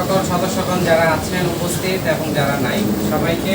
সকল সদস্যগণ যারা আছেন উপস্থিত এবং যারা নাই, সবাইকে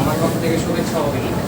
আমার পক্ষ থেকে শুভেচ্ছা অভিনন্দন।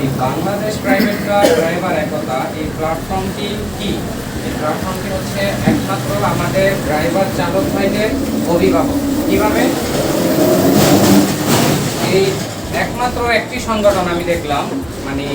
এই Bangladesh private car driver Ekota, এই প্ল্যাটফর্মটি কি? এই প্ল্যাটফর্মটি হচ্ছে একমাত্র আমাদের ড্রাইভার চালক ভাইদের অভিভাবক। কীভাবে? এই একমাত্র একটি সংগঠন আমি দেখলাম মানে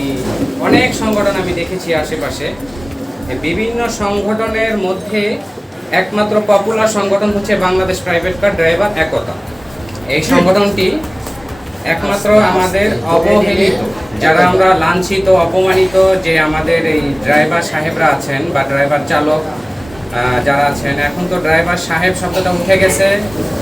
অনেক সংগঠন আমি দেখেছি আশেপাশে। বিভিন্ন সংগঠনের মধ্যে একমাত্র পপুলার সংগঠন হচ্ছে Bangladesh private car driver Ekota. এই সংগঠনটি একমাত্র আমাদের অবহেলিত যারা আমরা লাঞ্ছিত অপমানিত যে আমাদের এই ড্রাইভার সাহেবরা আছেন বা ড্রাইভার চালক আহ, যারা আছেন এখন তো ড্রাইভার সাহেব শব্দটা উঠে গেছে।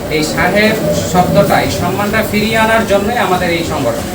এই সাহেব শব্দটা এই সম্মানটা ফিরিয়ে আনার জন্যই আমাদের এই সংগঠন।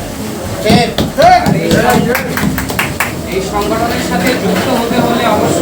এই সংগঠনের সাথে যুক্ত হতে হলে অবশ্যই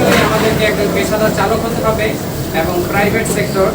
আমাদেরকে একজন পেশাদার চালক হতে হবে এবং প্রাইভেট সেক্টর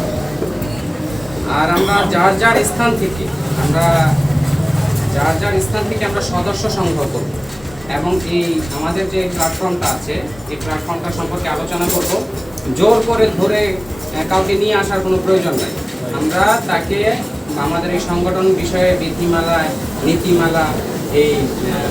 আর আমরা যার যার স্থান থেকে, আমরা যার যার স্থান থেকে আমরা সদস্য সংগ্রহ করব। এবং এই আমাদের যে প্ল্যাটফর্মটা আছে, এই প্ল্যাটফর্মটা সম্পর্কে আলোচনা করব। জোর করে ধরে কাউকে নিয়ে আসার কোনো প্রয়োজন নাই। আমরা তাকে আমাদের এই সংগঠন বিষয়ে বিধিমালা, নীতিমালা এই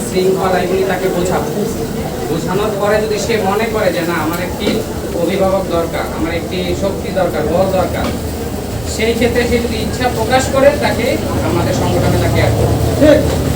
শৃঙ্খলা এগুলি তাকে বোঝাবো, বোঝানোর পরে যদি সে মনে করে যে না, আমার একটি অভিভাবক দরকার, আমার একটি শক্তি দরকার, বল দরকার, সেই ক্ষেত্রে সে যদি ইচ্ছা প্রকাশ করে, তাকে আমাদের সংগঠনে তাকে অ্যাড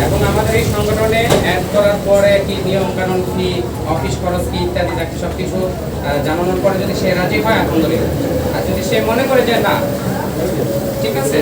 এবং আমাদের এই সংগঠনে অ্যাড করার পরে কি নিয়ম কানুন, কি অফিস খরচ, কি ইত্যাদি তাকে সব কিছু জানানোর পরে যদি সে রাজি হয়, আলহামদুলিল্লাহ। আর যদি সে মনে করে যে না, ঠিক আছে,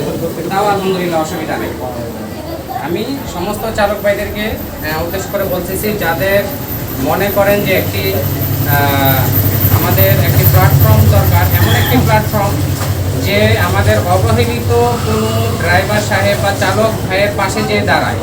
তাও আলহামদুলিল্লাহ, অসুবিধা নেই। আমি সমস্ত চালক ভাইদেরকে উদ্দেশ্য করে বলতেছি যাদের মনে করেন যে একটি আমাদের একটি প্ল্যাটফর্ম দরকার, এমন একটি প্ল্যাটফর্ম যে আমাদের অবহেলিত কোনো ড্রাইভার সাহেব বা চালক ভাইয়ের পাশে যে দাঁড়ায়।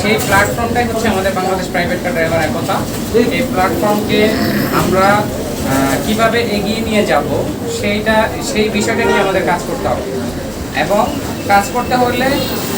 সেই প্ল্যাটফর্মটাই হচ্ছে আমাদের Bangladesh private car driver Ekota. এই প্ল্যাটফর্মকে আমরা কীভাবে এগিয়ে নিয়ে যাব, সেইটা, সেই বিষয়টা নিয়ে আমাদের কাজ করতে হবে। এবং কাজ করতে হলে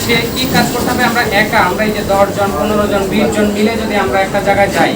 সে কি কাজ করতে হবে? আমরা একা, আমরা এই যে দশ জন, পনেরো জন, বিশ জন মিলে যদি আমরা একটা জায়গায় যাই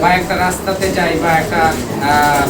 বা একটা রাস্তাতে যাই বা একটা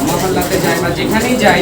মহল্লাতে যাই বা যেখানেই যাই,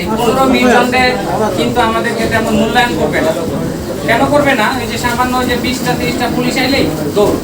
এই পনেরো বিশ জনের কিন্তু আমাদেরকে তেমন মূল্যায়ন করবে না। কেন করবে না? এই যে সামান্য যে বিশটা, তিরিশটা পুলিশ আইলেই দৌড়।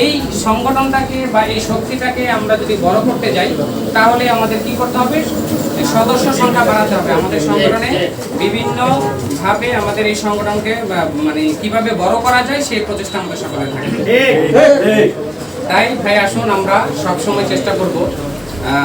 এই সংগঠনটাকে বা এই শক্তিটাকে আমরা যদি বড় করতে যাই তাহলে আমাদের কি করতে হবে? সদস্য সংখ্যা বাড়াতে হবে আমাদের সংগঠনে। বিভিন্ন ভাবে আমাদের এই সংগঠনকে মানে কীভাবে বড় করা যায় সেই প্রচেষ্টা আমাদের সকলের থাকে। তাই ভাই আসুন আমরা সবসময় চেষ্টা করব।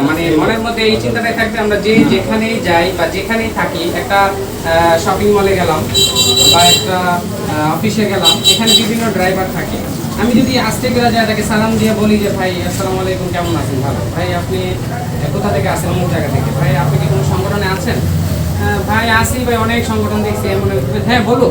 মানে মনের মধ্যে এই চিন্তাটাই থাকবে আমরা যে যেখানেই যাই বা যেখানেই থাকি একটা শপিং মলে গেলাম বা একটা অফিসে গেলাম এখানে বিভিন্ন ড্রাইভার থাকে। আমি যদি আসতে গেলে যায় তাকে সালাম দিয়ে বলি যে, ভাই, আসসালামু আলাইকুম, কেমন আছেন? ভালো। ভাই, আপনি কোথা থেকে আসেন অমুক জায়গা থেকে? ভাই, আপনি কি কোনো সংগঠনে আছেন? ভাই আসি ভাই, অনেক সংগঠন দেখছি, এমন হ্যাঁ বলো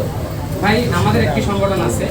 ভাই, আমাদের একটি সংগঠন আছে,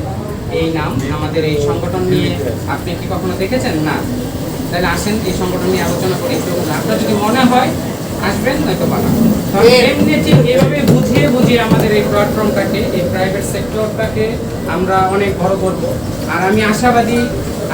এই নাম, আমাদের এই সংগঠন নিয়ে আপনি কি কখনো দেখেছেন? না। তাহলে আসেন, এই সংগঠন নিয়ে আলোচনা করি আপনার যদি মনে হয় আসবেন নয়তো পারা এমনি ঠিক এভাবে বুঝিয়ে বুঝিয়ে আমাদের এই প্ল্যাটফর্মটাকে এই প্রাইভেট সেক্টরটাকে আমরা অনেক বড় করব। আর আমি আশাবাদী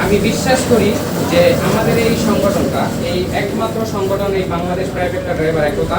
আমি বিশ্বাস করি যে আমাদের এই সংগঠনটা এই একমাত্র সংগঠন এই Bangladesh private car driver Ekota.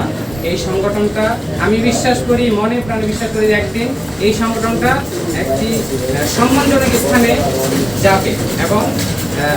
এই সংগঠনটা আমি বিশ্বাস করি মনে প্রাণে বিশ্বাস করি যে একদিন এই সংগঠনটা একটি সম্মানজনক স্থানে যাবে এবং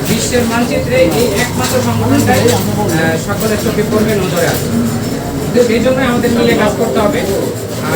বিশ্বের মানচিত্রে এই একমাত্র সংগঠনটাই সকলের চোখে পড়বে, নজরে আসবে। তো সেই জন্য আমাদের মিলে কাজ করতে হবে।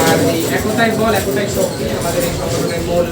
আর এই একতাই বল, একতাই শক্তি আমাদের এই সংগঠনের মূল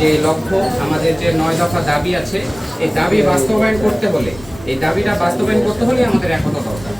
যে লক্ষ্য, আমাদের যে নয় দফা দাবি আছে, এই দাবি বাস্তবায়ন করতে হলে, এই দাবিটা বাস্তবায়ন করতে হলে আমাদের একতা দরকার।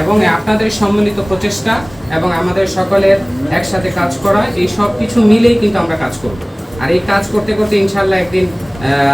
এবং আপনাদের সম্মিলিত প্রচেষ্টা এবং আমাদের সকলের একসাথে কাজ করা, এই সব কিছু মিলেই কিন্তু আমরা কাজ করব। আর এই কাজ করতে করতে ইনশাল্লাহ একদিন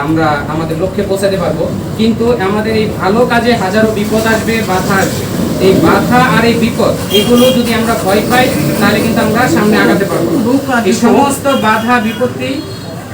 আমরা আমাদের লক্ষ্যে পৌঁছাতে পারব। কিন্তু আমাদের এই ভালো কাজে হাজারো বিপদ আসবে বাধা আসবে। এই বাধা আর এই বিপদ এগুলো যদি আমরা ভয় পাই তাহলে কিন্তু আমরা সামনে আগাতে পারব এই সমস্ত বাধা বিপত্তি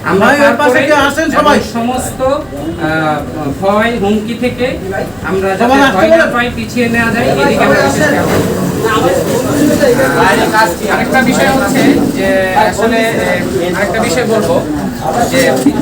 আমরা? সমস্ত আহ, ভয় হুমকি থেকে আমরা যাতে ভয় না পাই পিছিয়ে নেওয়া যায় এদিকে আমরা। আরেকটা বিষয় হচ্ছে যে আসলে আরেকটা বিষয় বলব যে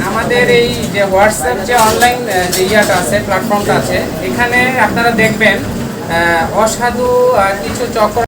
আমাদের এই যে হোয়াটসঅ্যাপ যে অনলাইন যে ইয়াটা আছে প্ল্যাটফর্মটা আছে, এখানে আপনারা দেখবেন অসাধু কিছু চক্র